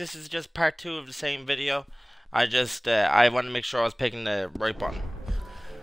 this is just part two of the same video. I just, uh, I want to make sure I was picking the right one.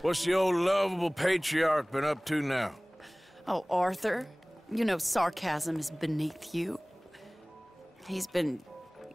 What's the old lovable patriarch been up to now? Oh, Arthur, you know sarcasm is beneath you. He's been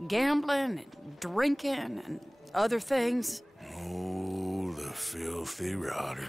gambling and drinking and other things. Oh, the filthy rotter.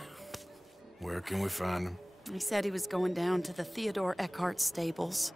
Where can we find him? He said he was going down to the Theodore Eckhart stables.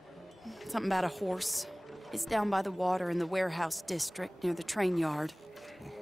Something about a horse. It's down by the water in the warehouse district near the train yard.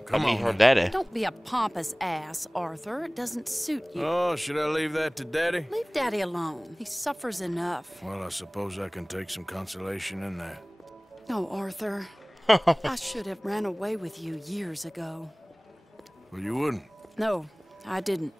Come I mean, on. her daddy. Don't be a pompous ass, Arthur. It doesn't suit you. Oh, should I leave that to Daddy? Leave Daddy alone. He suffers enough. Well, I suppose I can take some consolation in that. No, Arthur. I should have ran away with you years ago. Well, you wouldn't. No, I didn't.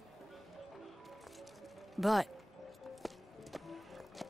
But.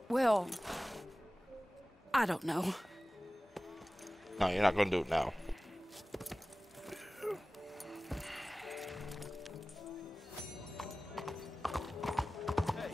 Well. I don't know. No, you're not going to do it now.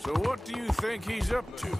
So what do you think he's up to?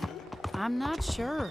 I'm not sure.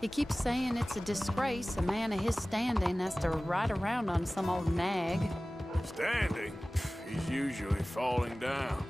He keeps saying it's a disgrace a man of his standing has to ride around on some old nag. Standing. He's usually falling down.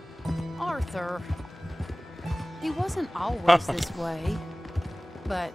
Arthur. He wasn't always this way, but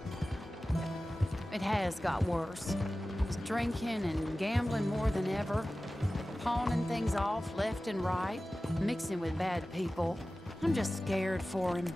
it has got worse. He's drinking and gambling more than ever, pawning things off left and right, mixing with bad people. I'm just scared for him.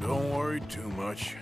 Don't worry too much.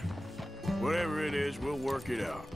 Whatever it is, we'll work it out.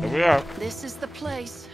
Here we are. This is the place.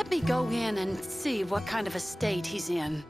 Let me go in and see what kind of a state he's in.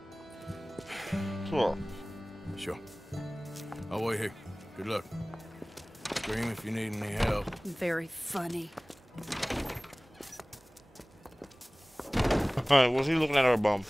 Cool. Sure. I'll wait here. Good luck. Scream if you need any help. Very funny. Alright, was he looking at our bum?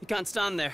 You can't stand there.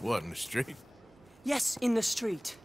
What, in the street? Yes, in the street.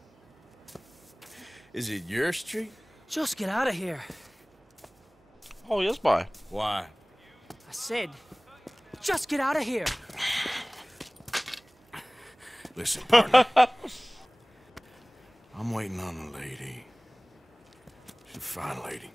Is it your street? Just get out of here. Oh, yes, boy. Why? I said, just get out of here. Listen, partner. I'm waiting on a lady. She's a fine lady.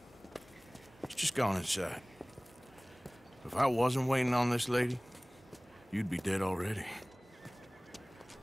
She's just gone inside. If I wasn't waiting on this lady, you'd be dead already.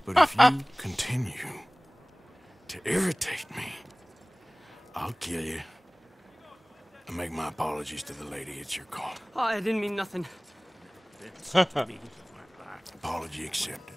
But if you continue to irritate me, I'll kill you. And make my apologies to the lady. It's your call. Oh, I didn't mean nothing. Apology accepted.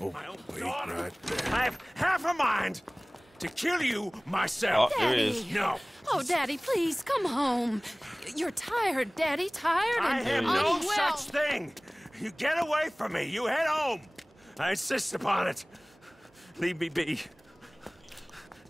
Oh, wait right there. I have half a mind to kill you myself. Oh, there. No, Oh, Daddy, please come home. You're tired, Daddy, tired I and have no unwell. such thing. You get away from me. You head home. I insist upon it. Leave me be.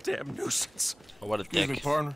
Damn nuisance. Oh, what a Excuse me, partner.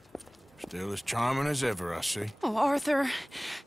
Still as charming as ever, I see. Oh, Arthur,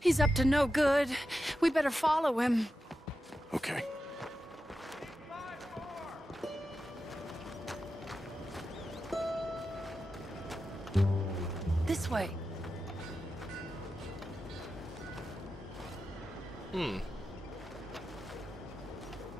he's up to no good. We better follow him. Okay. This way. Hmm.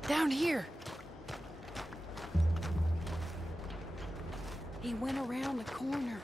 Down here. He went around the corner.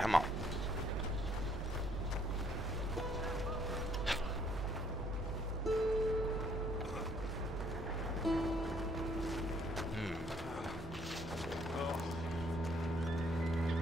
Come on.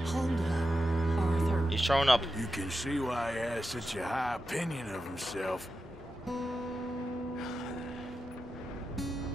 Hold. He's showing up. You can see why he has such a high opinion of himself.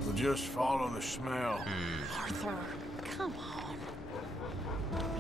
We'll just follow the smell. Arthur, come on.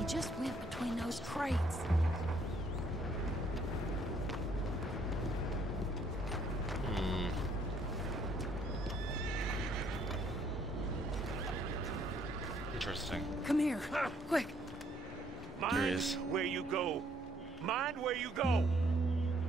He just went between those crates. Hmm. Interesting. Come here, quick. Mind There he is. where you go. Mind where you go.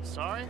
Sorry?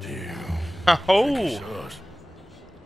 Do you Oh,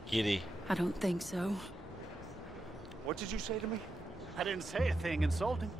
giddy. I don't think so. What did you say to me? I didn't say a thing insulting.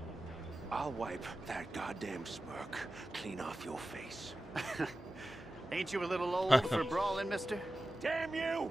I'll wipe that goddamn smirk clean off your face. Ain't you a little old for brawling, mister? Damn you!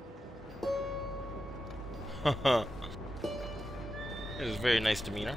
it was very nice demeanor.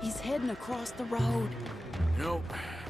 He's heading across the road. You know,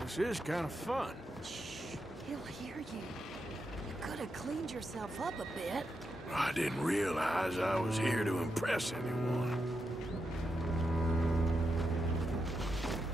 this is kind of fun. Shh, He'll hear you. You could have cleaned yourself up a bit. I didn't realize I was here to impress anyone.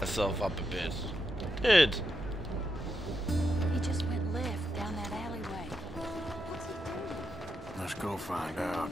Myself up a bit. Did. He just went left down that alleyway. What's he doing? Let's go find out.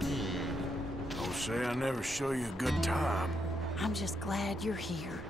Hmm. Don't say I never show you a good time. I'm just glad you're here.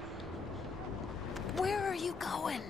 Where are you going?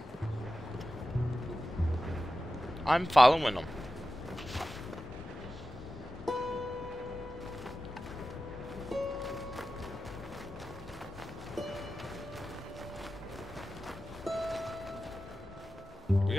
I'm following them.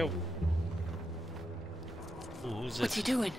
Go. Ooh, who's What's he doing?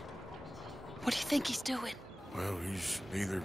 What do you think he's doing? Well, he's either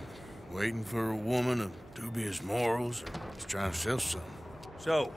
waiting for a woman of dubious morals or he's trying to sell something. So,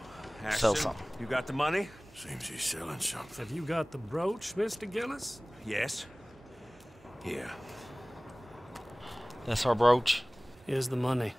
Sell Ashton, some. you got the money? Seems he's selling something. Have you got the brooch, Mr. Gillis? Yes. Here. That's our brooch. Here's the money.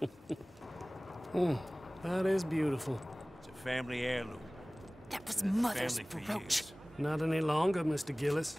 Hmm, that is beautiful. It's a family heirloom. That was Been Mother's brooch. Not any longer, Mr. Gillis.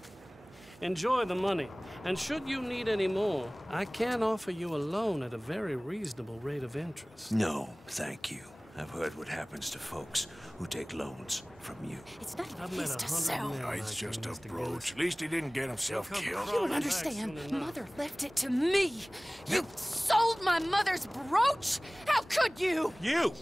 Enjoy the money, and should you need any more, I can offer you a loan at a very reasonable rate of interest. No, thank you. I've heard what happens to folks who take loans from you. It's not I've even his a to sell. No, oh, it's just a brooch. At least he didn't get himself killed. You don't understand. Mother left it to me. You sold my mother's brooch? How could you? You!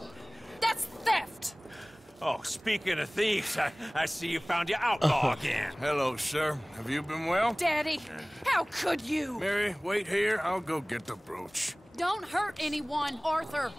That's theft. Oh, speaking of thieves, I, I see you found your outlaw again. Hello, sir. Have you been well? Daddy, how could you? Mary, wait here. I'll go get the brooch. Don't hurt anyone, Arthur.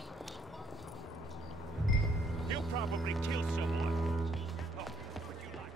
He'll probably kill someone. Oh, like?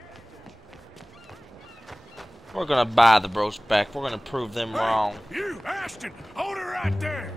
We're gonna buy the brooch back. We're gonna prove them wrong. You, Ashton! Hold her right there!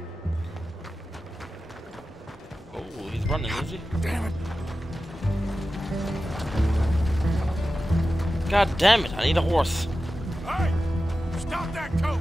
Oh, he's running, is he? Damn it. God damn it! I need a horse. Hey! Stop that coach!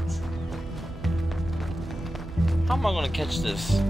How am I gonna catch this?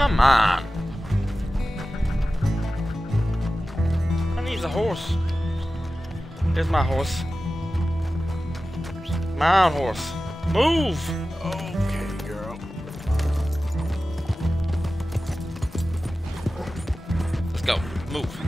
Come on! I need a horse. There's my horse. My own horse. Move! Okay, girl. Let's go. Move.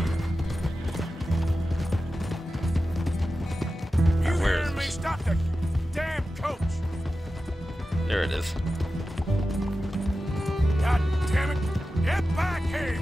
You Where hearing is me? this? Stop the damn coach! There it is. Damn it! Get back here!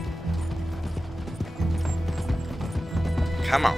Come on.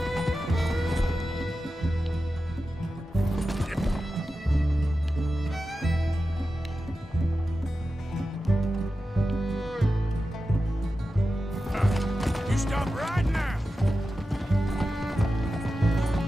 Uh, you stop right now!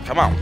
Come on.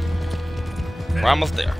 We're almost there.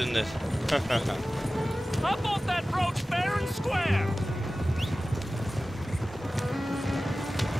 Ashton's in this. I bought that brooch fair and square.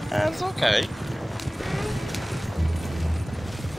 That's okay.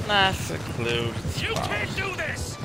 Nice secluded You spot. can't do this!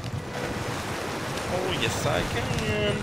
Oh, yes, I can.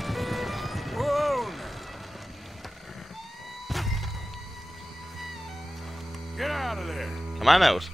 Whoa! Get out of there! Come on out.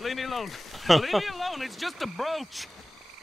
Leave me alone. Leave me alone. It's just a brooch.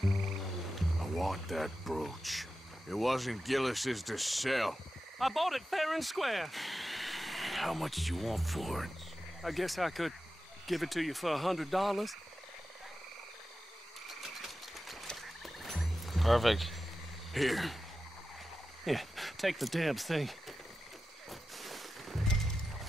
I want that brooch. It wasn't Gillis's to sell. I bought it fair and square. How much do you want for it? I guess I could give it to you for a hundred dollars. Perfect. Here. Yeah, take the damn thing.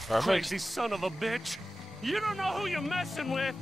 Perfect. Crazy son of a bitch. You don't know who you're messing with.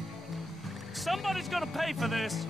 Somebody's gonna pay for this.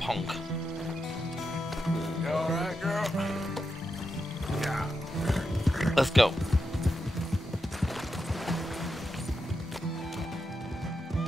Punk. You all right, girl? Yeah. Let's go.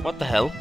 What the hell?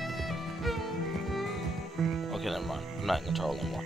Okay, never mind. I'm not in control anymore.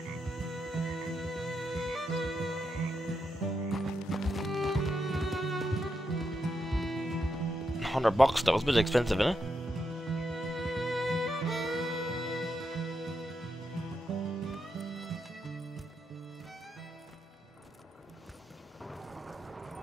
Hundred bucks. That was a bit expensive, isn't it?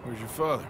Where's your father?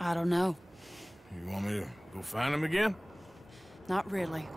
I don't know. You want me to go find him again? Not really.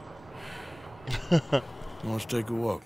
Let's take a walk.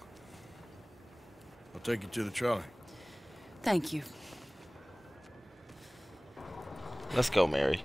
I'll take you to the trolley. Thank you. Let's go, Mary.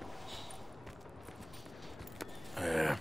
Yeah.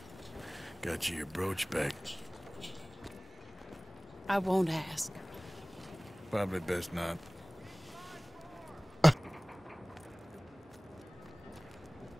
Got you your brooch back. I won't ask. Probably best not.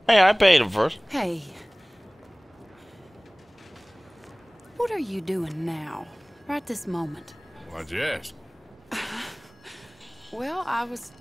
Hey, I paid him first. Hey. What are you doing now? Right this moment? Why'd you ask? Well, I was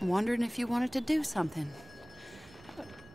wondering if you wanted to do something.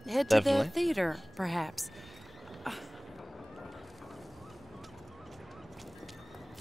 Head to the theater, perhaps.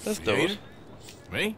Let's do it. Me?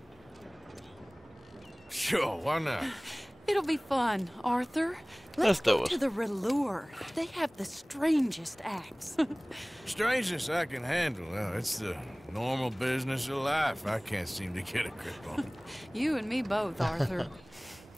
Sure, why not? It'll be fun, Arthur. Let's do go it. to the Râleur. They have the strangest acts. strangest I can handle. Well, it's the normal business of life. I can't seem to get a grip on. you and me both, Arthur.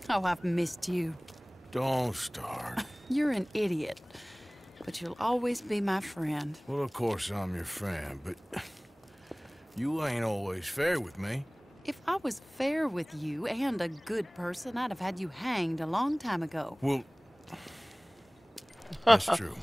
oh, I've missed you. Don't start. You're an idiot, but you'll always be my friend. Well, of course I'm your friend, but you ain't always fair with me. If I was fair with you and a good person, I'd have had you hanged a long time ago. Well, that's true.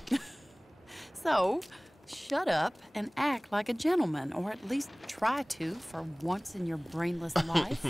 So, shut up and act like a gentleman, or at least try to for once in your brainless life.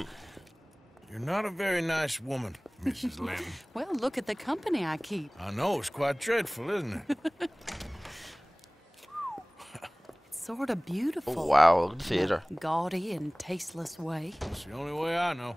You're not a very nice woman, Mrs. Lynn. well, look at the company I keep. I know, it's quite dreadful, isn't it? It's sort of beautiful. Oh, wow, look at the theater. Gaudy and tasteless way. It's the only way I know.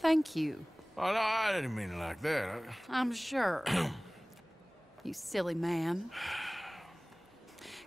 Thank you. Oh, no, I didn't mean it like that. I- I'm sure. you silly man.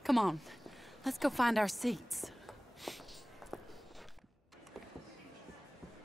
Come on, let's go find our seats.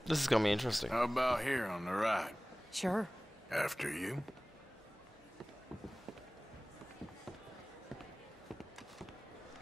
This is gonna be interesting. How about here on the right? Sure. After you.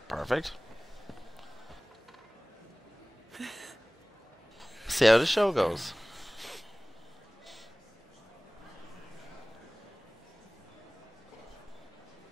Perfect. See how the show goes.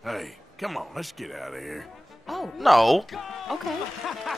Hey, come on, let's get out of here. Oh, No. okay.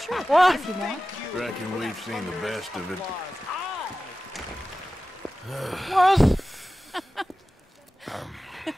Sure. What? If you want. Reckon we've seen the best of it. What?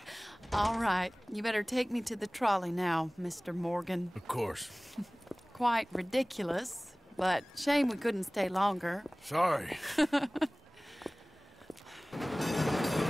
All right. You better take me to the trolley now, Mr. Morgan. Of course. Quite ridiculous, but shame we couldn't stay longer. Sorry.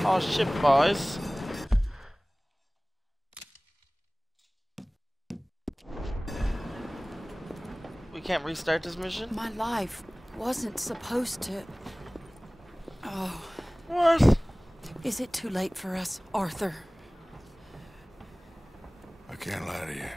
Oh shit, boys. We can't restart this mission? My life wasn't supposed to. Oh, What? is it too late for us, Arthur? I can't lie to you.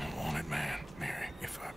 I'm a wanted man, Mary. If I.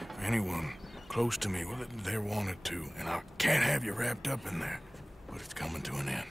If anyone close to me, well, they're wanted to, And I can't have you wrapped up in there. But it's coming to an end.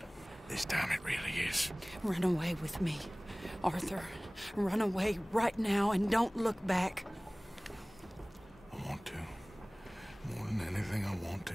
This time it really is. Run away with me, Arthur. Run away right now and don't look back. I want to. More than anything, I want to.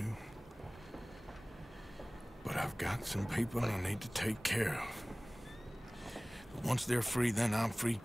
But I've got some people I need to take care of. Once they're free, then I'm free.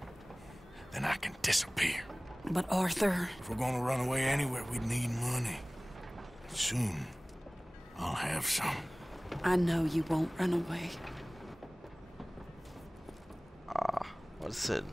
then I can disappear. But Arthur, If we're gonna run away anywhere, we need money. Soon, I'll have some. I know you won't run away. Ah, what's it?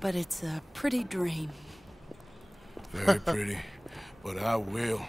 But it's a pretty dream. Very pretty, but I will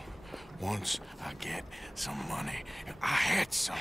once I get some money. I had some,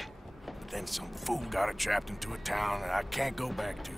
but then some fool got it trapped into a town that I can't go back to.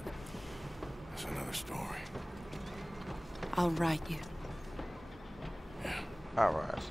That's another story. I'll write you. Yeah. Alright.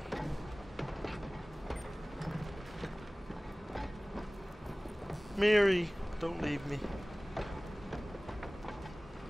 Mary, don't leave me.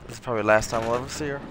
This is probably the last time we'll ever see her.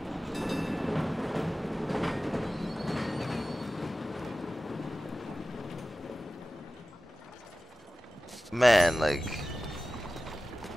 Man, like...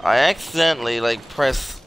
I accidentally, like, press...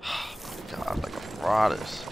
God, like a Broadus.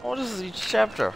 What is each chapter?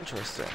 Interesting.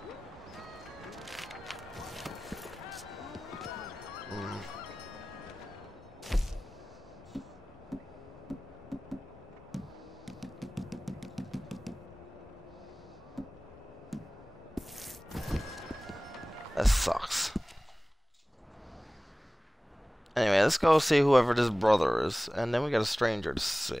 Go see whoever this brother is, and then we got a stranger to see.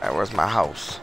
Alright, where's my house?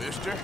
Mister?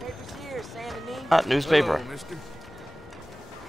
Papers here, Saint Denis. Ah, newspaper. Hello, mister.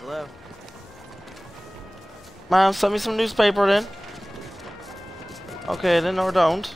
Hello. Mom, send me some newspaper then. Okay, then or don't.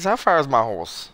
Jeez, how far is my horse?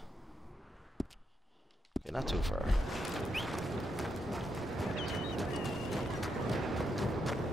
Okay, not too far.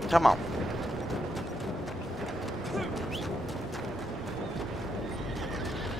Come on.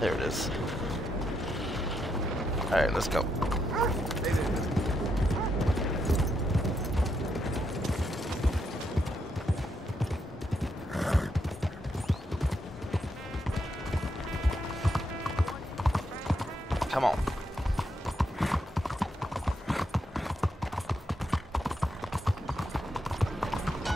There it is. Alright, let's go.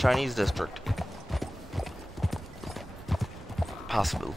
Chinese district. Possible.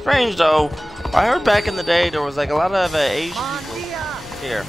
Strange though. I heard back in the day there was like a lot of uh, Asian people here.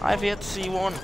I've yet to see one.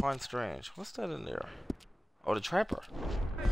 Find strange. What's that in there? Oh, the trapper.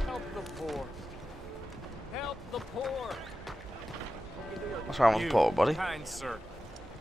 Help the poor. Help the poor. What's wrong with the pole, buddy? Kind sir.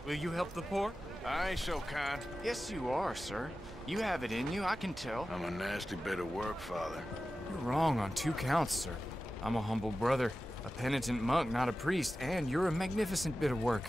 Will you help the poor? I ain't so kind. Yes, you are, sir. You have it in you, I can tell. I'm a nasty bit of work, Father. You're wrong on two counts, sir. I'm a humble brother, a penitent monk, not a priest, and you're a magnificent bit of work.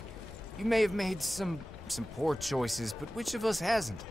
You may have made some some poor choices, but which of us hasn't?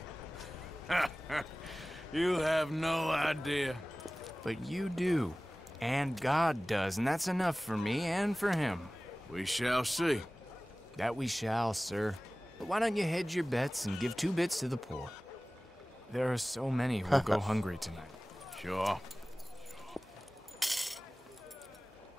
You have no idea. But you do. And God does, and that's enough for me and for him. We shall see. That we shall, sir. But why don't you hedge your bets and give two bits to the poor? There are so many who will go hungry tonight. Sure.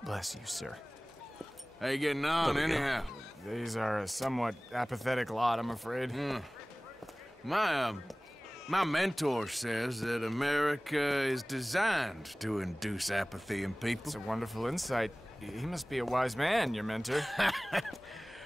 Bless you, sir. How you getting on, There we go. anyhow? These are a somewhat apathetic lot, I'm afraid. My, um, my mentor says that America is designed to induce apathy in people. It's a wonderful insight. He must be a wise man, your mentor.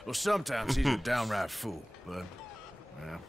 Well, sometimes he's a downright fool, but, well,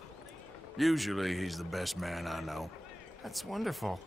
usually he's the best man I know. That's wonderful.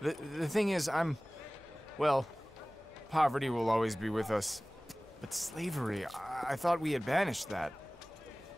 The, the thing is, I'm. Well, poverty will always be with us. But slavery, I, I thought we had banished that.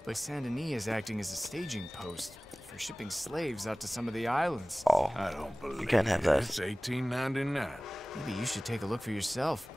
But Saint Denis is acting as a staging post for shipping slaves out to some of the islands. Oh, I don't believe you can't have that. It's 1899. Maybe you should take a look for yourself.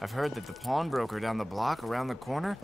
I've heard that the pawnbroker down the block around the corner,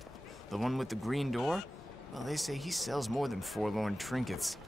the one with the green door, well, they say he sells more than forlorn trinkets.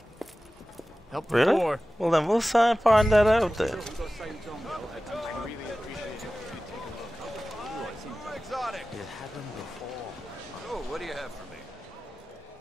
Help the Really? poor. Well, then we'll sign, find that out then. Exotic. It happened before. Oh, what do you have for me?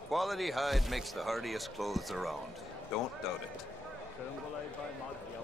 Quality hide makes the hardiest clothes around. Don't doubt it.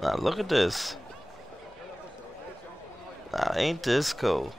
Now look at this. Now ain't this cool?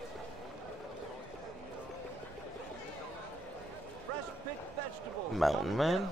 Mountain Man.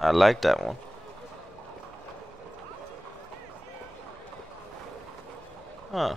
I like that one. Huh.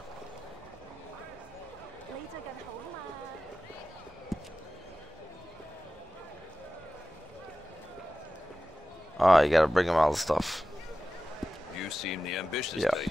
Oh, you gotta bring him all the stuff. You seem the ambitious Yeah. type.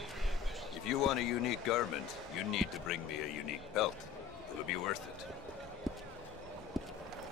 If you want a unique garment, you need to bring me a unique belt. It'll be worth it.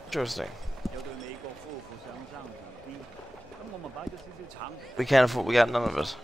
Interesting. We can't afford, we got none of it.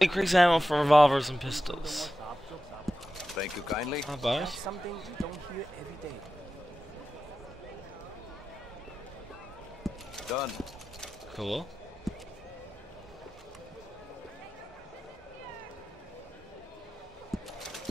Increase ammo for revolvers and pistols. Thank you kindly. How about something you don't hear every day. Done. Cool.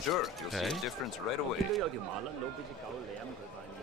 Sure, you'll see Okay. a difference right 我 away. 见到有条麻甩佬俾只狗舐佢块面，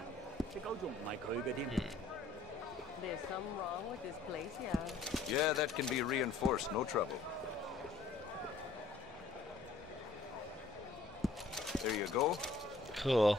只狗仲唔系佢嘅添。 There's something wrong with this place, yeah. Yeah, that can be reinforced, no trouble. There you go. Cool.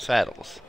Saddles.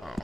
Oh.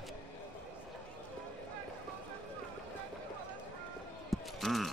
Hmm.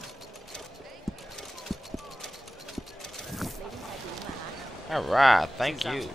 All right. Thank you.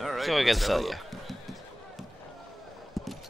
All right. See what we can let's have a sell you.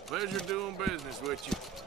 Pleasure doing business with you.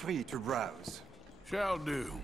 Free to browse. Shall do.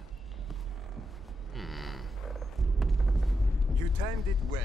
You timed it well.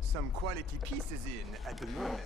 Some quality pieces in at the moment.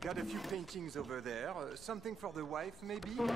Got a few paintings over there. Uh, something for the wife, maybe? Uh,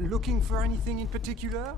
Looking for anything in particular?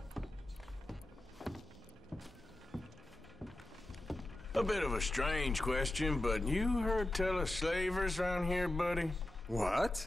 A bit of a strange question, but you heard tell of slavers around here, buddy? What?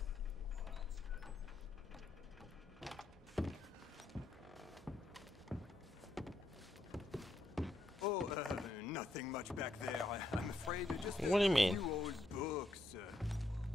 Oh, uh, nothing much back there. I'm afraid just What do you mean? few old books. Uh,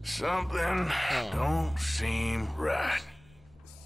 Something don't seem right.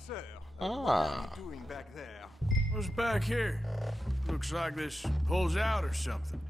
sir, Ah. doing back there? What's back here? Looks like this pulls out or something.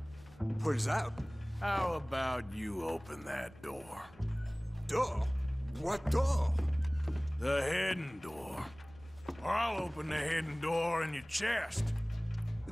Pulls out. How about you open that door? Door? What door? The hidden door. Or I'll open the hidden door in your chest.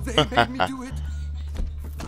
They made me do it.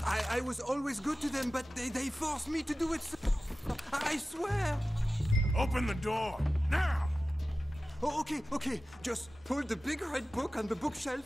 I, I was always good to them, but they, they forced me to do it. I swear. Open the door, now! Oh, okay, okay. Just pull the big red book on the bookshelf.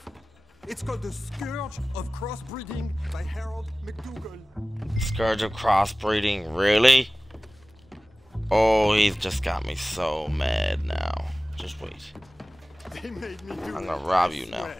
It's called The Scourge of Crossbreeding by Harold McDougall. Scourge of crossbreeding, really? Oh, he's just got me so mad now. Just wait. They made me do I'm gonna rob you now.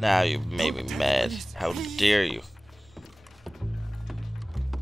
Now you made me mad. How dare you?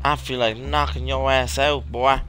I feel like knocking your ass out, boy.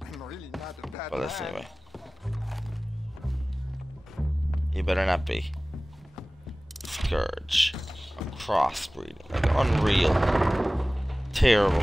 I'm really not a bad Well, listen anyway. You better not be. Scourge. crossbreeding. Like, unreal. Terrible.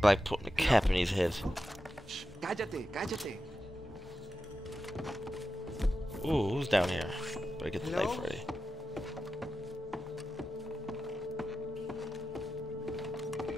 Like putting a cap in his head. Cállate, cállate. Ooh, who's down here? Better get the Hello? knife ready.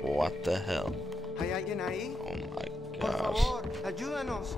What the hell? ¿Hay alguien ahí? Oh my Por favor, ayúdanos.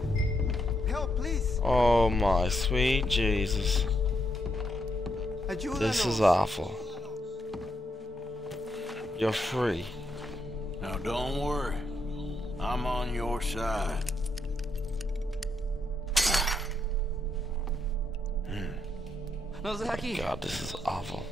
Help, please. Oh my sweet Jesus. Ayúdanos. This is awful. You're free. Now don't worry. I'm on your side. Nos deja aquí. God, this is awful.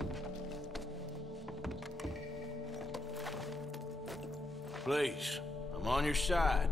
Please, I'm on your side.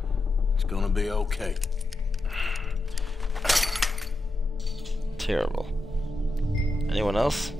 It's gonna be okay. Terrible. Anyone else?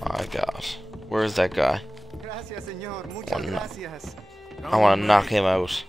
My God. Where is that guy? Gracias, señor. Muchas Wanna gracias. I want to knock him out.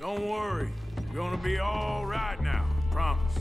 Don't worry. You're gonna be all right now. Promise.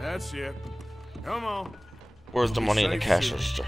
That's it. Come on. Where's the money in the cash Sid. register?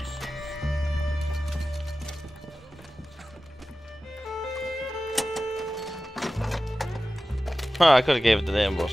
Huh, I could have gave it to them, but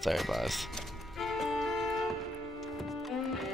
sorry, boys.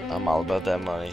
I'm all about that money.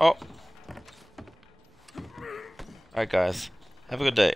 Oh. Alright, guys. Have a good day.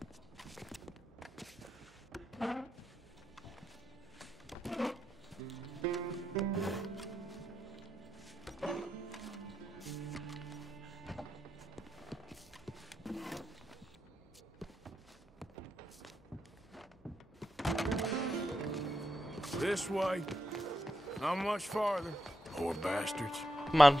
Farther. Poor bastards. Come on.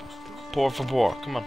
Pour for pour. Come on.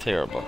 Terrible.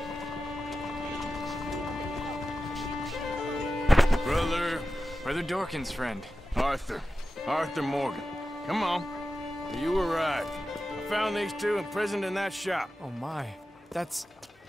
Brother. Brother Dorkin's friend. Arthur. Arthur Morgan. Come on. You were right. I found these two imprisoned in that shop. Oh my. That's.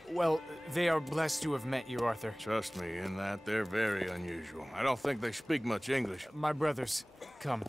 Well, they are blessed to have met you, Arthur. Trust me, in that they're very unusual. I don't think they speak much English. My brothers, come.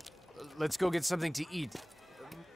Let's go get something to eat.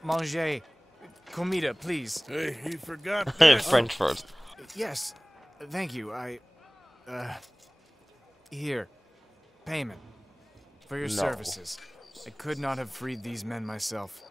Manger. Comida, please. Hey, you forgot this. French first. Yes. Thank you. I. Uh. Here. Payment. For your No. services. I could not have freed these men myself.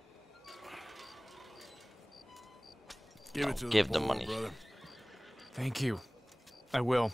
Give it to Give the the money. brother. Thank you. I will.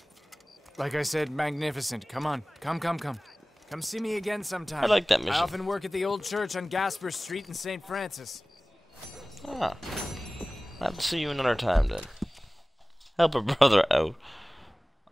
Like I said, magnificent. Come on. Come, come, come. Come see me again sometime. I like that mission. I often work at the old church on Gasper Street in St. Francis. Ah. I'll have to see you another time then. Help a brother out.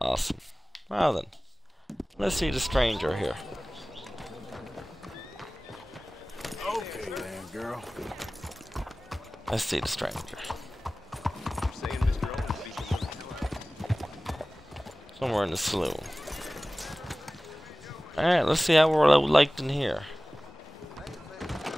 Awesome. Well then. Let's see the stranger here. Okay then, girl. Let's see the stranger. Somewhere in the saloon. Alright, let's see how we're liked in here.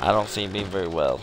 I don't seem to be very well.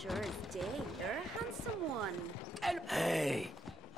Sure as day. You're a handsome one. Hey,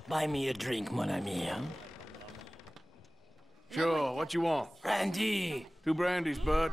buy me a drink, mon ami. Huh? Sure, what you want? Brandy. Two brandies, bud.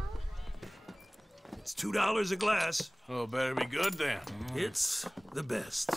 It's two dollars a glass. Oh, better be good then. It's the best.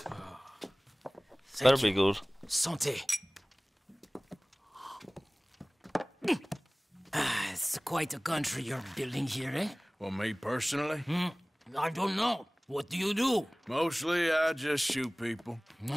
Better be good. Santé. Ah, it's quite a country you're building here, eh? Well, me personally? Hmm? I don't know. What do you do? Mostly, I just shoot people.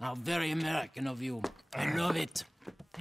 How very American of you. I love it.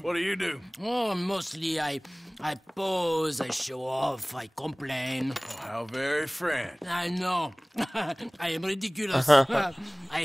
What do you do? Oh, mostly I, I pose, I show off, I complain. How very French. I know. I am ridiculous. I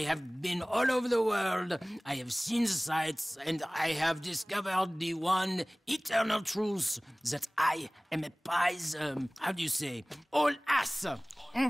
have been all over the world. I have seen the sights, and I have discovered the one eternal truth that I am a pies. Um, how do you say? All ass. Hmm?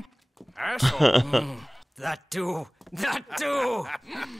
Asshole. Mm, that too. That too.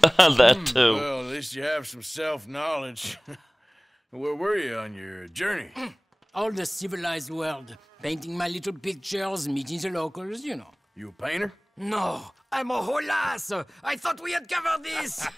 that too. Well, at least you have some self-knowledge. Where were you on your journey? All the civilized world. Painting my little pictures, meeting the locals, you know. You a painter? No, I'm a whole ass. I thought we had covered this.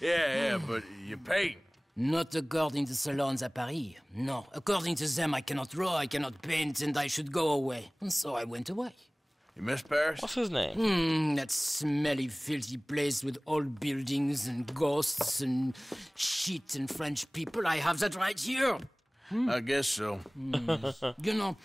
Yeah, yeah, but you paint. Not according to salons at Paris. No, according to them, I cannot draw, I cannot paint, and I should go away. And so I went away. You miss Paris? What's his name? Hmm, that smelly, filthy place with old buildings and ghosts and shit and French people. I have that right here. I guess so. You know,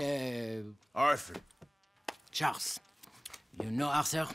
uh, Arthur. Charles. You know, Arthur,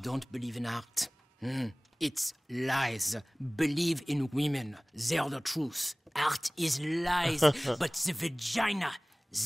don't believe in art. Hmm, It's lies. Believe in women. They're the truth. Art is lies, but the vagina,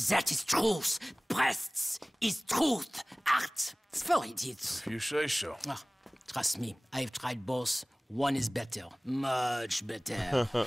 that is truth. Breasts is truth. Art, for idiots. If you say so. Ah, trust me, I've tried both. One is better. Much better.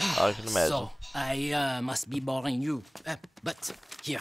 Hmm. I can imagine. So, I uh, must be boring you. Uh, but here.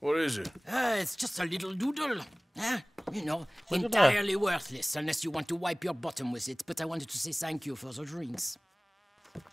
What is it? Uh, it's just a little doodle. Huh? You know, Look entirely worthless unless you want to wipe your bottom with it. But I wanted to say thank you for the drinks.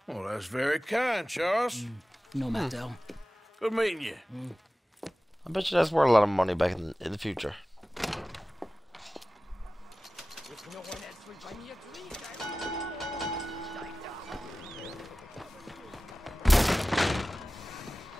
Well, that's very kind, Charles. No matter. Hmm. Good meeting you. Hmm. I bet you that's worth a lot of money back in, in the future.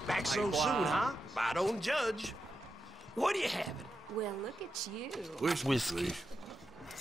Back so soon, huh? I don't judge. What are you having? Well, look at you. Whiskey, Whiskey.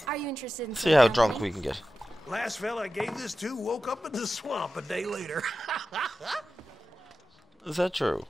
Are you interested in See some how company? drunk we can get. Last fella I gave this to woke up in the swamp a day later. Is that true?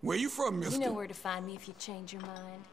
Where you from, mister? You know where to find me if you change your mind.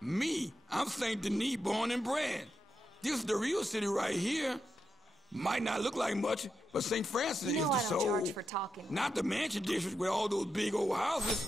Me? I'm St. Denis, born and bred. This is the real city right here. Might not look like much, but St. Francis You know is the I don't soul. charge for talking. Not the mansion district with all those big old houses.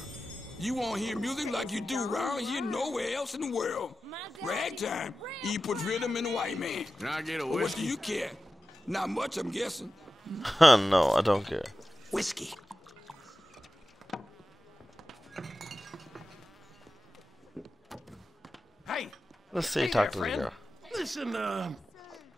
You won't hear music like you do around here nowhere else in the world. Ragtime. He puts rhythm in the white man. Can I get a But what do you care? Not much, I'm guessing. no, I don't care. Whiskey. Hey. Let's see, hey talk there, to the friend. girl. Listen, uh,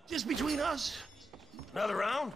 just between us, another round?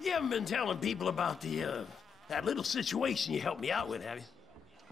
You haven't been telling people about the, uh, that little situation you helped me out with, have you?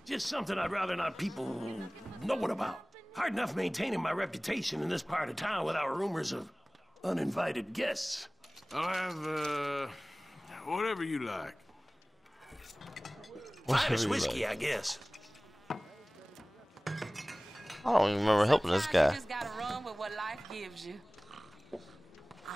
Just something I'd rather not people knowing about. Hard enough maintaining my reputation in this part of town without rumors of uninvited guests. I'll have, uh, whatever you like. Whatever Finest whiskey, like. I guess. I don't even remember helping this guy. just gotta run with what life gives you.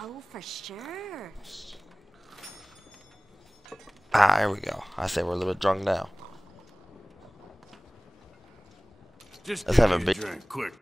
Oh, for sure. Ah, here we go. I say we're a little bit drunk now. Just Let's have a me big- drink, quick.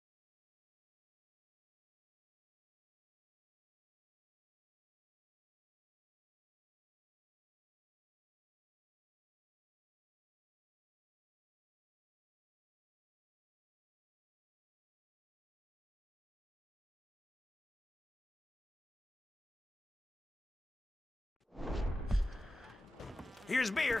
Here's beer.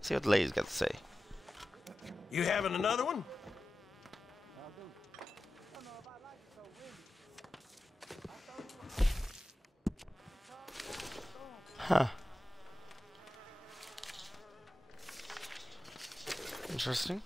See what the lady's got to say. You having another one? Huh. Interesting.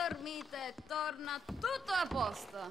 Una bella dormita e torna tutto a posto.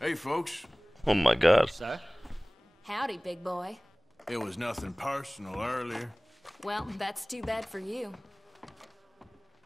Hey, folks. Oh my god. Sir? Howdy, big boy. It was nothing personal earlier. Well, that's too bad for you.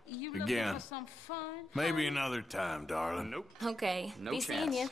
You Again. for some fun? Maybe another time, darling. Nope. Okay, No be seeing you.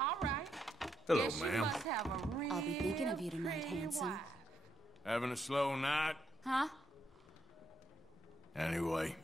All right. Hello, Guess ma'am. must have a real I'll be thinking of you tonight, handsome. Having a slow night? Huh? Anyway,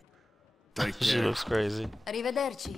take care. She looks crazy. Arrivederci.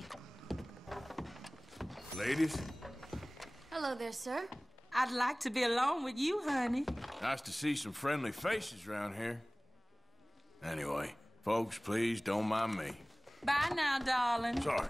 Ladies? Hello there, sir. I'd like to be alone with you, honey. Nice to see some friendly faces around here. Anyway, folks, please don't mind me. Bye now, darling. Sorry.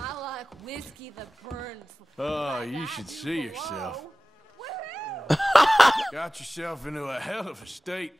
I like whiskey that burns. Oh, you should see yourself. Got yourself into a hell of a state.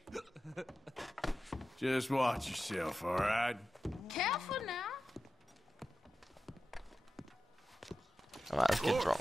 Just watch yourself, all right? Careful now. Alright, let's get drunk.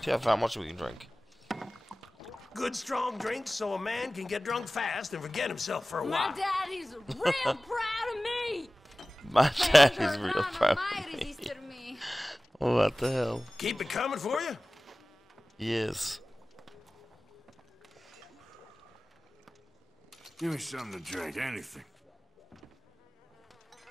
See how much we can drink. Good strong drinks so a man can get drunk fast and forget himself for a while. My while. daddy's real proud of me. My daddy's real proud of me. What the hell? Keep it coming for you? Yes. Give me something to drink, anything.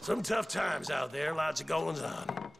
Some tough times out there, lots of goings on.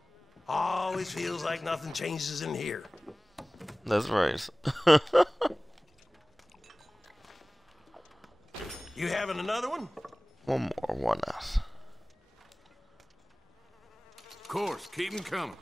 Always feels like nothing changes in here. That's right. You having another one? one more, one else. Of course, keep 'em coming.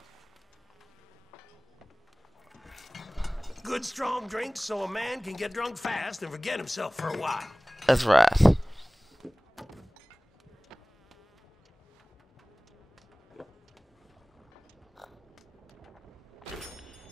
Good strong drinks so a man can get drunk fast and forget himself for a while. That's right.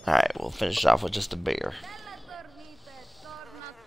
Alright, we'll finish off with just a beer.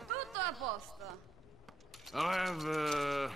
Tutto a posto. I'll have, uh,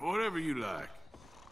whatever you like.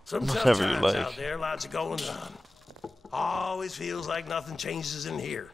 Some tough Whatever you times like. out there, lots of goings on. Always feels like nothing changes in here.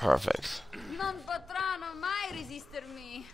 Perfect. Non potranno mai resistermi.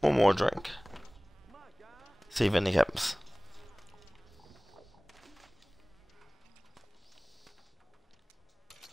One more drink. See if any happens.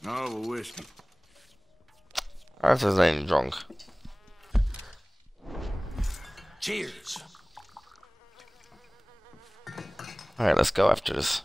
Oh, well, whiskey. Alright, if there's any drunk. Cheers. Alright, let's go after this.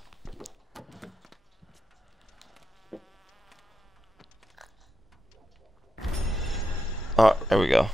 Oh, there we go.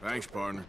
Thanks, partner.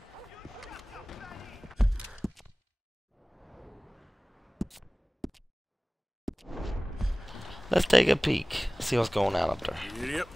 Take a peek. See what's going on up there. Yep.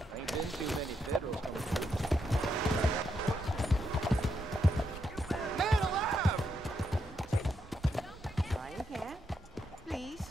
Right here. Please.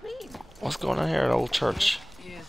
Please. What's going on here at Old Church? Yes.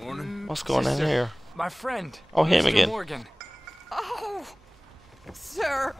Morning. What's going on here? My friend. Oh, him Mr. again. Morgan. Oh, sir.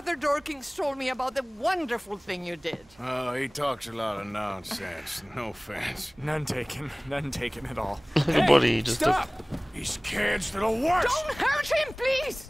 Brother Dorkins told me about the wonderful thing you did. Oh, he talks a lot of nonsense. No offense. None taken. None taken at all. Look at he just Stop! These kids that are worse! Don't hurt him, please!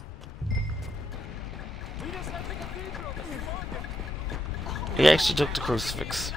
He actually took the crucifix.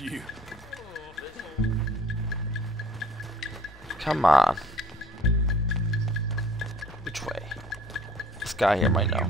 You. Come on. Which way? This guy here might know.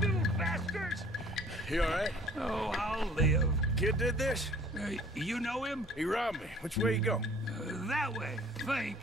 You alright? Oh, I'll live. Kid did this? Uh, you know him? He robbed me. Which way you go? Uh, that way, think.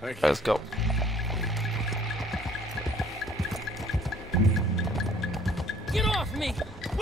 Thank you. Let's go. Get off me!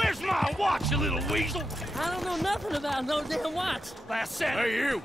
Where's my watch, you little weasel? I don't know nothing about no damn watch. Last cent. Hey, you!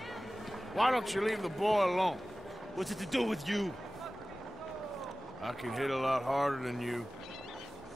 Why don't you leave the boy alone? What's it to do with you? I can hit a lot harder than you.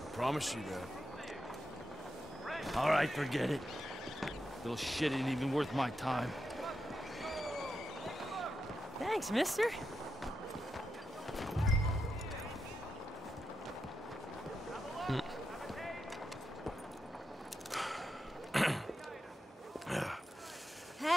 I promise you that. All right, forget it. Little shit ain't even worth my time. Thanks, mister.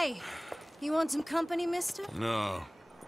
Hey, you want some company, mister? No.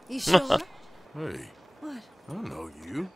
You sure? Hey, what? I don't know you.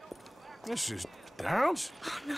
This is Downs? Oh, no.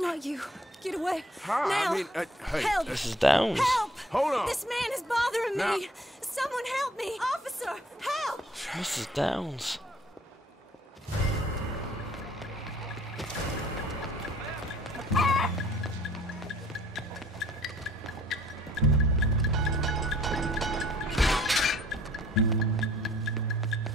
Not you. Get away. Hi, now. I mean, uh, hey, help. This is Downs. Help. Hold on. This man is bothering Now- me. Someone help me. Officer, help. Mrs. Downs.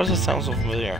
Why does it sound so familiar?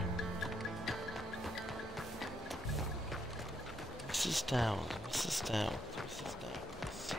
Mrs. Downs. Mrs. Downs. Mrs. Downs.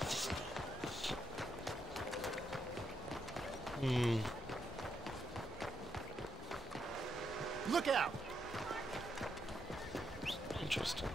Mrs. Downs. Hmm. Look out! Interesting.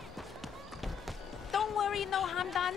Don't worry, no harm done.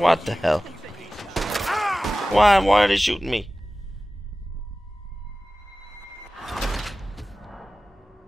What the hell? Why? Why are they shooting me?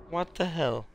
What the hell?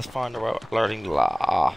Let's find a way of learning law.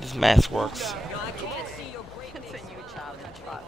This math works. I can't see your It's a new challenge, Father.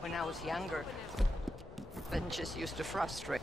When I was younger, benches used to frustrate.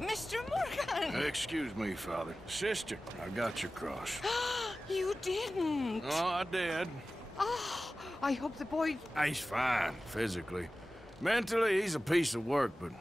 Mr. Morgan! Excuse me, Father. Sister, I got your cross. didn't! Oh, I did. Oh, I hope the boy... Ah, he's fine, physically. Mentally, he's a piece of work, but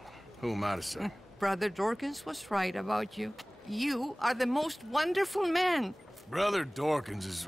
who am I to say? Hmm. Brother Dorkins was right about you. You are the most wonderful man. Brother Dorkins is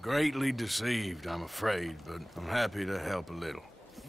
greatly deceived, I'm afraid, but I'm happy to help a little.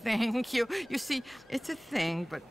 Thank you. You see, it's a thing, but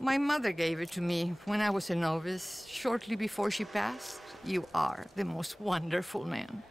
my mother gave it to me when I was a novice, shortly before she passed. You are the most wonderful man.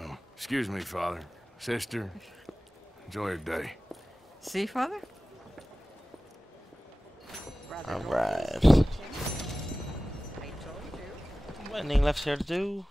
Oh, excuse me, Father. Sister, enjoy your day. See, Father? Alright. Anything left here to do?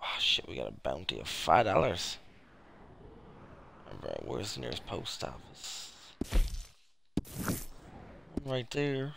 Oh shit, we got a bounty of five dollars. Alright, where's the nearest post office? Right there.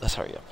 Let's hurry up.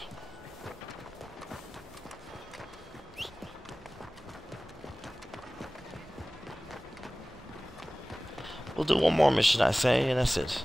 We'll do one more mission, I say, and that's it.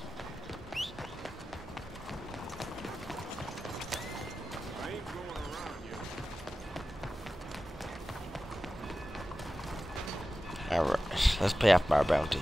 Alright, let's pay off our bounty.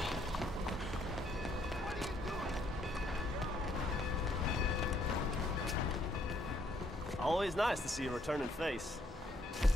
Always nice to see a returning face.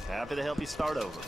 Happy to help you start over.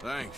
Thanks.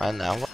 And now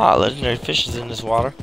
Ah, legendary fishes in this water.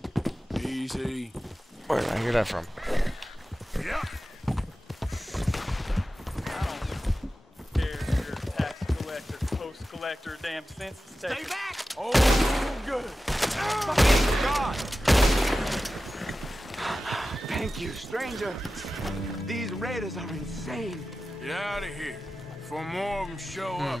Before more of them show hmm. up.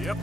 Yep.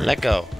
Let go.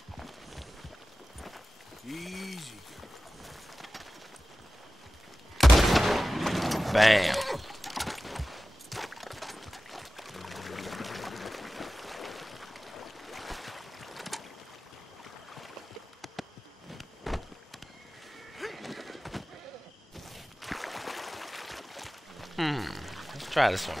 Try this one.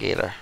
Alligator.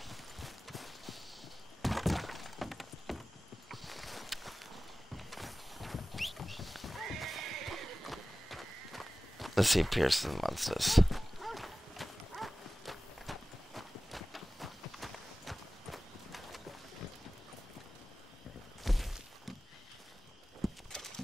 Let's see if Pearson wants this.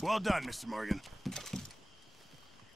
Well done, Mr. Morgan.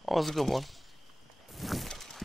Oh, that was a good one.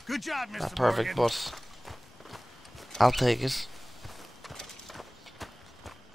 Good job, Mr. Not perfect, Morgan. but I'll take it.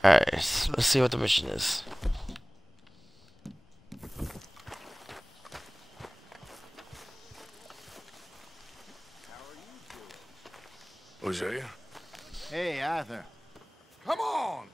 Alright, let's see what the mission is. Hosea? Hey, Arthur. Come on!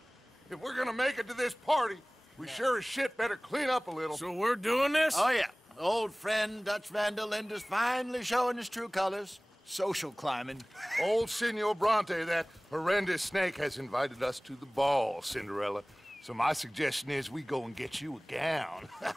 If we're gonna make it to this party, We sure as shit better clean up a little. So we're doing this? Oh, yeah. Old friend Dutch Van der Linde's finally showing his true colors. Social climbing. Old Senor Bronte, that horrendous snake, has invited us to the ball, Cinderella. So my suggestion is we go and get you a gown.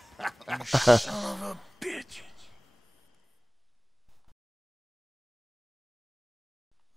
you son of a bitch.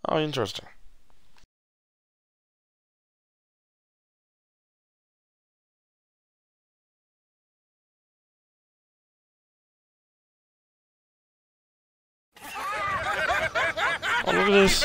Oh, interesting. Oh, look at this.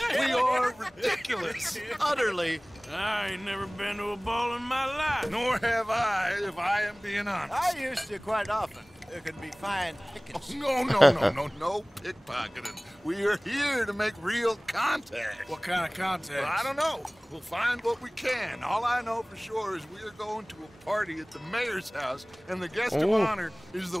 we are ridiculous. Utterly. I ain't never been to a ball in my life. Nor have I, if I am being honest. I used to quite often. There can be fine pickings. Oh, no, no, no, no, no pickpocketing. We are here to make real contact. What kind of contact? Well, I don't know. We'll find what we can. All I know for sure is we are going to a party at the mayor's house, and the guest of honor is the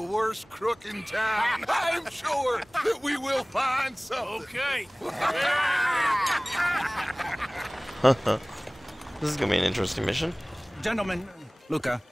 worst crook in town. I'm sure that we will find something. Okay. this is gonna be an interesting mission. Gentlemen, Luca,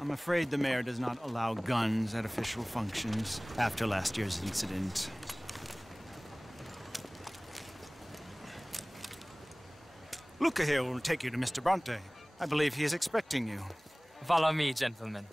I'm afraid the mayor does not allow guns at official functions after last year's incident. Luca here will take you to Mr. Bronte. I believe he is expecting you. Follow me, gentlemen.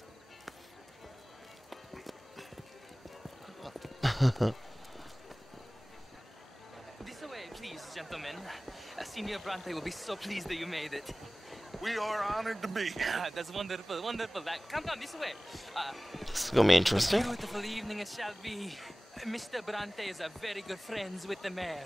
this way, please, gentlemen. Senor Bronte will be so pleased that you made it. We are honored to be here. Ah, that's wonderful, wonderful. That, come, come, this way. Uh, This is gonna be interesting. beautiful evening it shall be. Uh, Mr. Bronte is a very good friends with the mayor.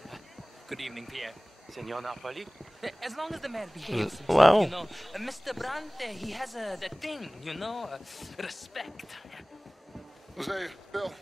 Good evening, Pierre. Senor Napoli? As long as the mayor behaves himself, wow. you know. Uh, Mr. Bronte, he has a the thing, you know, uh, respect. Jose, Bill,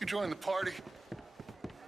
you join the party.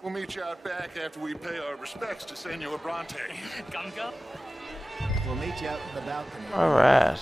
We'll meet you out back after we pay our respects to Senor Bronte. Come, come. We'll meet you out in the balcony. All right.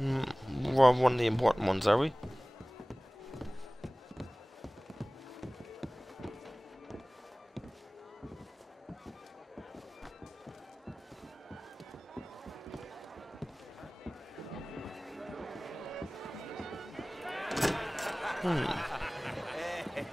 Mm, we're on one of the important ones, are we?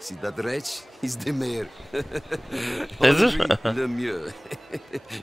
See that wretch? He's the mayor. Is it? Henri Lemieux.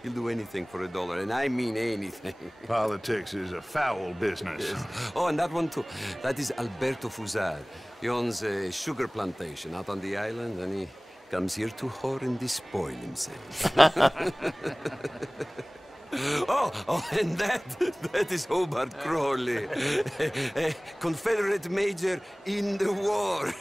He'll do anything for a dollar, and I mean anything. Politics is a foul business. Yes. Oh, and that one too. That is Alberto Fussar. He owns a sugar plantation out on the island, and he comes here to whore and despoil himself. oh, oh, and that, that is Hobart Crawley, a Confederate major in the war.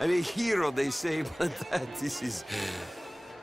I mean, hero, they say, but that is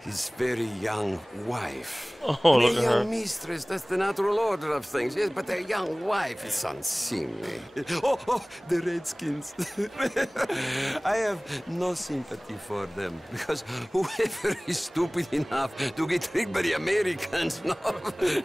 his, his very young wife. Oh, And look a at young her. mistress, that's the natural order of things, yes, but a young wife is unseemly. Oh, oh, the Redskins. I have no sympathy for them, because whoever is stupid enough to get tricked by the Americans, no,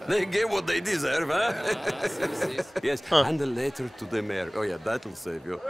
they get what they deserve, huh? Ah, yes, and a letter to the mayor. Oh, yeah, that'll save you.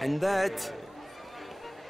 and that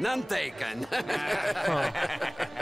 None taken.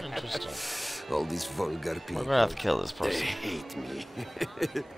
Interesting. all these vulgar people. We're gonna have to kill this person. They hate me.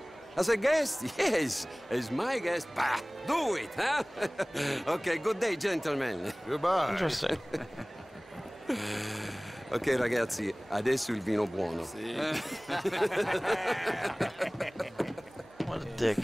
as a guest, yes, as my guest, bah, do it, huh? okay, good day, gentlemen. Goodbye. Interesting. ok, ragazzi, adesso il vino buono. What a dick.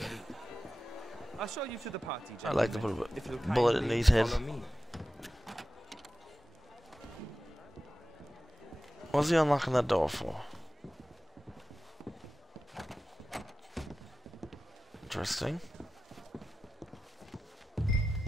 I'll show you to the party, I like to put a if bullet in these heads. What's he unlocking that door for? Interesting.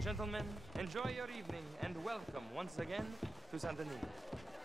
Gentlemen, enjoy your evening and welcome once again to Saint Denis.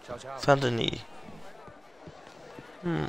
Ciao, ciao. Saint Denis. Hmm.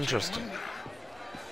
Interesting.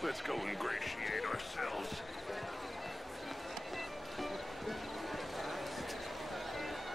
Let's go ingratiate ourselves.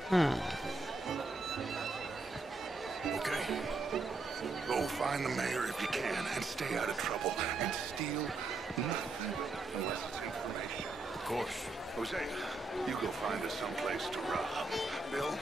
Hmm. Okay. Go find the mayor if you can and stay out of trouble and steal nothing unless it's information. Of course. Jose, you go find us someplace to rob. Bill,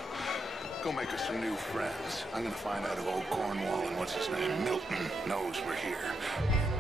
go make us some new friends. I'm gonna find out if old Cornwall and what's his name, Milton, knows we're here.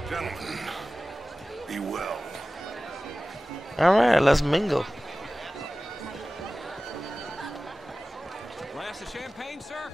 Gentlemen, be well. Alright, let's mingle. Glass of champagne, sir?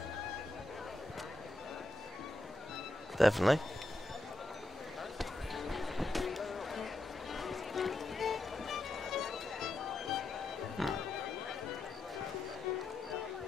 Definitely.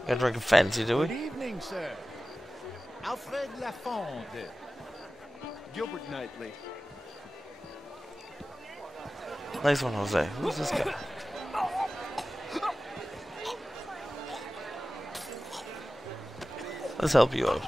Got drinking fancy, do we? Good evening, sir. Alfred Lafonde. Gilbert Knightley. Nice one, Jose. Who's this guy? Let's help you out.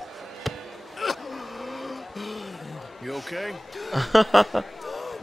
You okay?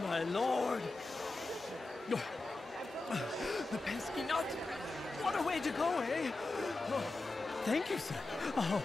My lord. The pesky nut. What a way to go, eh? Thank you, sir. Oh,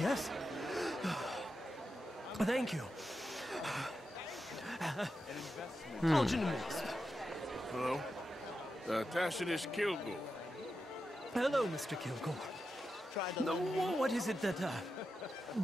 yes. Thank you. Hmm. Algenimus. Hello? Uh, Tacitus Kilgore. Hello, Mr. Kilgore. No, what is it that, uh,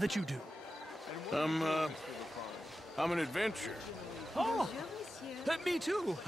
that you do? I'm, uh, I'm an adventurer. Oh, uh, me too.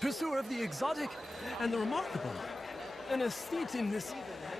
Pursuer of the exotic and the remarkable. An aesthete in this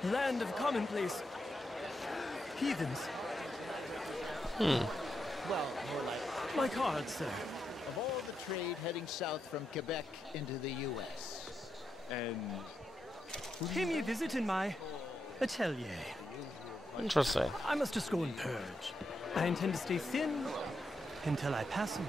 land of commonplace heathens. Hmm. Well, more like My card, sir. of all the trade heading south from Quebec into the U.S. And pay me a visit in my atelier. Interesting. I must just go and purge. I intend to stay thin until I pass away.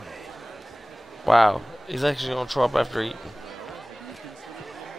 Wow, he's actually gonna throw up after eating.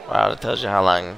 Wow, that tells you how long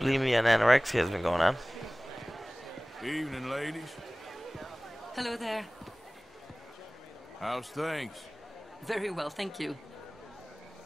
bulimia and anorexia has been going on. Evening, ladies. Hello there. How's things? Very well, thank you.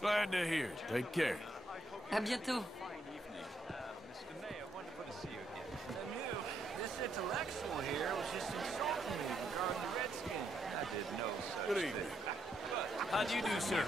Glad to hear it. Take care. À bientôt. This intellectual here was just insulting me regarding the Redskins. I did no such Good thing. evening. How do you do, sir?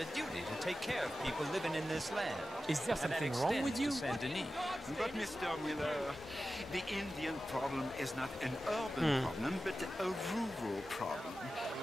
A duty to take care of people living in this land. Is there something wrong with you? Saint Denis. But, Mr. Miller, the Indian problem is not an urban Hmm. problem, but a rural problem.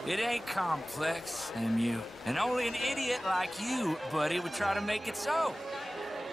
It ain't complex, MU. And only an idiot like you, buddy, would try to make it so.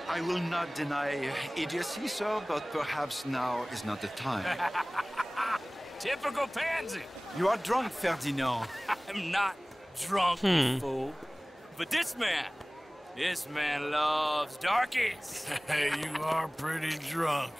I will not deny idiocy, sir, but perhaps now is not the time. Typical pansy. you are drunk, Ferdinand. I'm not. drunk, Hmm. fool. But this man, this man loves darkies. Hey, you are pretty drunk.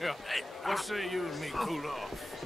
Yeah, what say you and me cool off?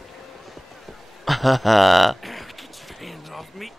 Get your hands off me.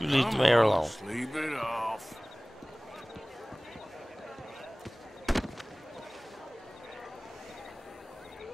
You leave the mayor alone. Sleep it off.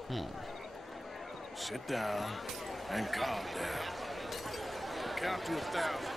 Hmm. Sit down and calm down. Count to a thousand.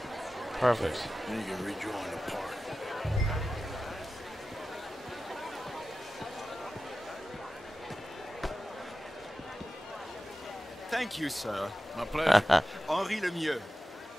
Perfect. Then you can rejoin the party. Thank you, sir. My pleasure. Henri Lemieux.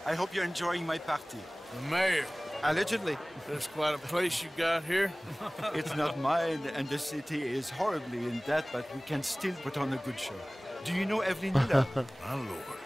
I hope you're enjoying my party. The mayor. Allegedly. That's quite a place you got here. it's not mine, and the city is horribly in debt, but we can still put on a good show. Do you know Evelyn Miller? My lord.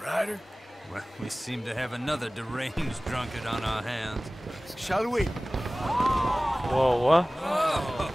The rider? Well, we seem to have another deranged drunkard on our hands. Shall we? Whoa, what?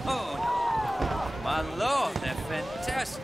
Oh, my lord, they're fantastic.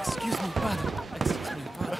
Excuse me, pardon. Excuse me, pardon.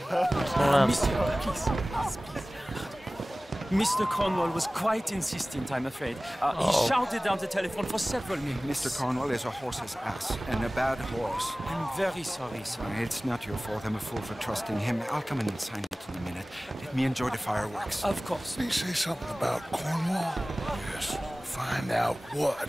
going? Monsieur, please, please, please. Mr. Cornwall was quite insistent, I'm afraid. Uh, Oh. He shouted down the telephone for several minutes. Mr. Cornwall is a horse's ass, and a bad horse. I'm very sorry, sir. It's not your fault. I'm a fool for trusting him. I'll come in and sign it in a minute. Let me enjoy the fireworks. Of course. Did he say something about Cornwall? Yes. Find out what.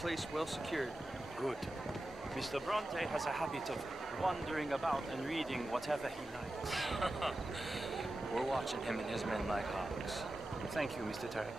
Place well secured. Good. Mr. Bronte has a habit of wandering about and reading whatever he likes. We're watching him and his men like hawks. Thank you, Mr. Turner.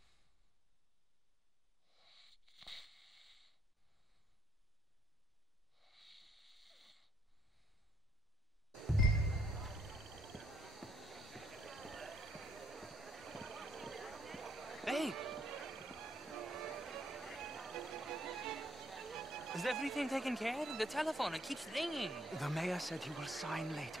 Is everything taken care of? The telephone, it keeps ringing. The mayor said he will sign later.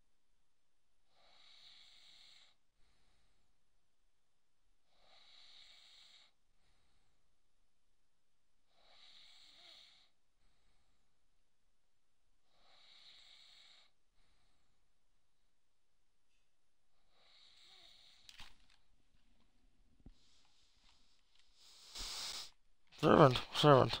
Servant, servant.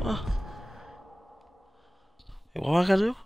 What? Hey, what I gonna do?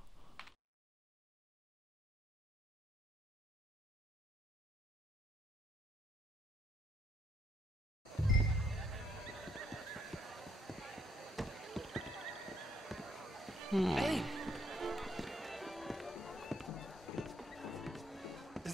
Hmm. Hey!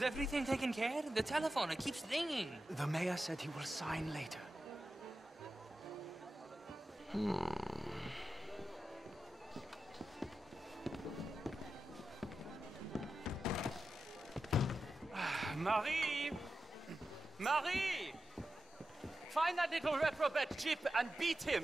Is everything taken care? The telephone, it keeps ringing. The mayor said he will sign later. Hmm. Marie! Marie! Find that little reprobate Jip and beat him.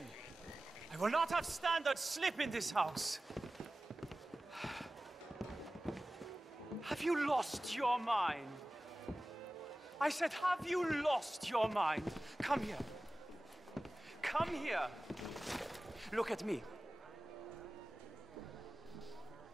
I will not have standard slip in this house. Have you lost your mind? I said, have you lost your mind? Come here. Come here. Look at me.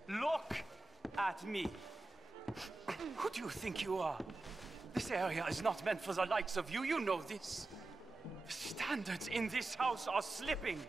Look at me. Who do you think you are? This area is not meant for the likes of you. You know this. The standards in this house are slipping.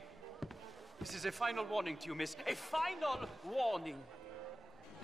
This is a final warning to you, miss. A final warning.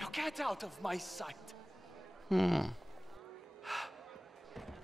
Now get out of my sight. Hmm.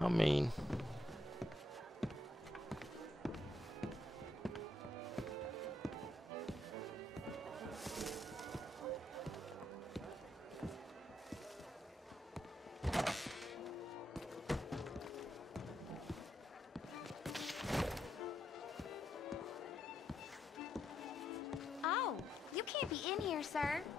I mean.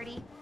Party.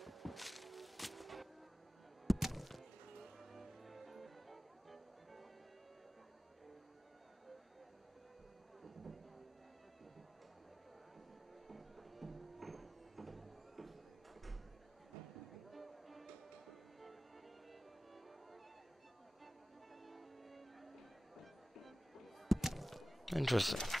Interesting.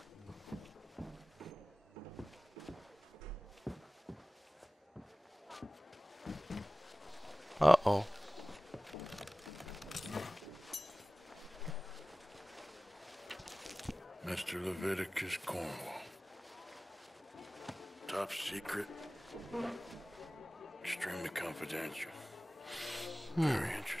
Very interesting.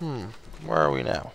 Hmm. Where are we now?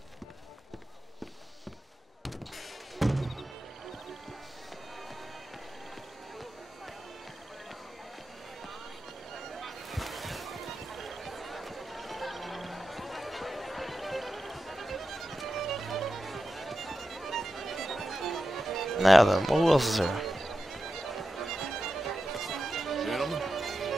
Now then, what else is there?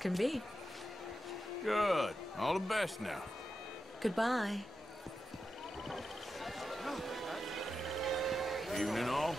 Can be. Good. All the best now. Goodbye. Evening all.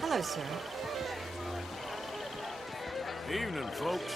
Hello, sir. Evening, folks.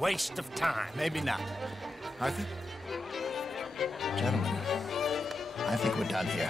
Waste of time. Maybe not. Arthur? Gentlemen, I think we're done here.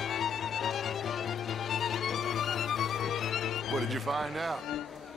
What did you find out?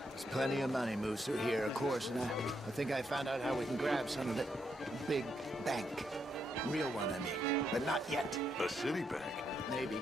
There's plenty of money moves through here, of course, and I, I think I found out how we can grab some of it. Big bank. Real one, I mean. But not yet. A city bank? Maybe.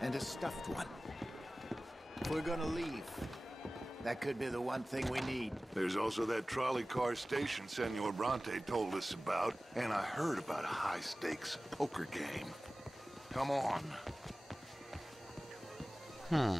And a stuffed one. We're gonna leave, that could be the one thing we need. There's also that trolley car station Senor Bronte told us about, and I heard about a high-stakes poker game. Come on. Hmm.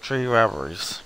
Tree robberies.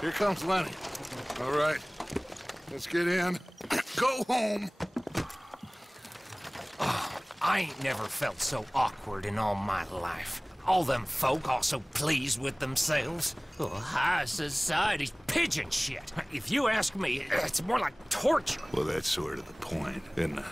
Here comes Lenny. All right. Let's get in. Go home. I ain't never felt so awkward in all my life. All them folk all so pleased with themselves. Oh, high society's pigeon shit. If you ask me, it's more like torture. Well, that's sort of the point, isn't it?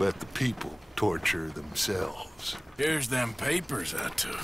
Let the people torture themselves. Here's them papers I took.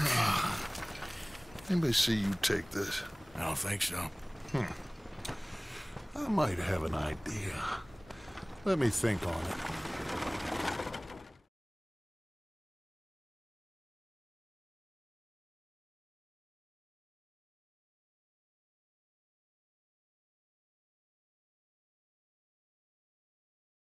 Anybody see you take this? I don't think so. Hmm. I might have an idea. Let me think on it.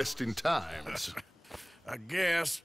Interesting times. I guess.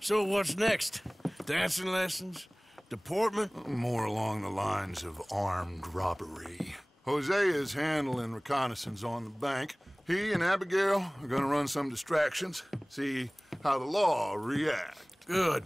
So what's next? Dancing lessons? Deportment? More along the lines of armed robbery. Hosea is handling reconnaissance on the bank. He and Abigail are gonna run some distractions, see how the law react. Good.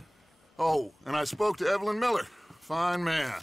Oh, and I spoke to Evelyn Miller. Fine man.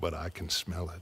But I can smell it.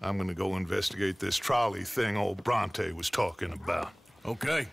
I'm gonna go investigate this trolley thing old Bronte was talking about. Okay.